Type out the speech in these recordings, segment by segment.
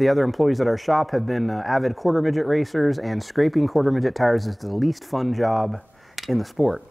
The other employees at our shop have been uh, avid quarter midget racers, and scraping quarter midget tires is the least fun job in the sport.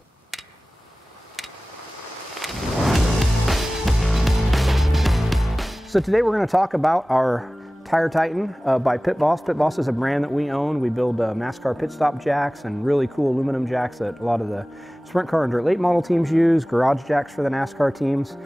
So today we're going to talk about our Tire Titan uh, by Pit Boss. Pit Boss is a brand that we own. We build uh, NASCAR pit stop jacks and really cool aluminum jacks that a lot of the sprint car and dirt late model teams use, garage jacks for the NASCAR teams.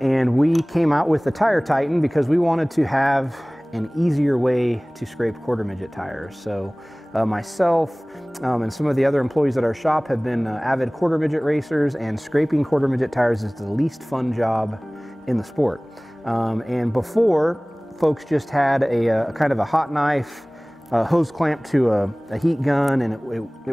And we came out with the Tire Titan because we wanted to have an easier way to scrape quarter midget tires. So uh, myself um, and some of the other employees at our shop have been uh, avid quarter midget racers and scraping quarter midget tires is the least fun job in the sport. Um, and before, folks just had a, a, kind of a hot knife a hose clamp to a, a heat gun and it, it, it,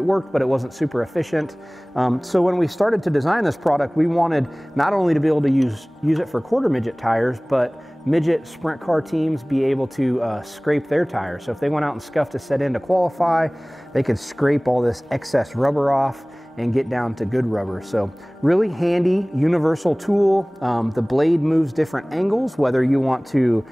worked, but it wasn't super efficient. Um, so when we started to design this product, we wanted not only to be able to use, use it for quarter midget tires, but midget sprint car teams be able to uh, scrape their tires. So if they went out and scuffed a set in to qualify, they could scrape all this excess rubber off and get down to good rubber. So really handy, universal tool. Um, the blade moves different angles, whether you want to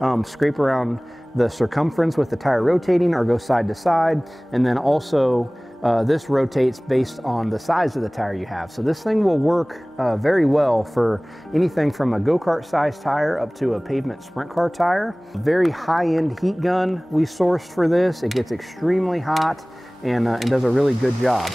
um, scrape around the circumference with the tire rotating or go side to side. And then also uh, this rotates based on the size of the tire you have. So this thing will work uh, very well for anything from a go-kart size tire up to a pavement sprint car tire. Very high-end heat gun we sourced for this. It gets extremely hot and, uh, and does a really good job.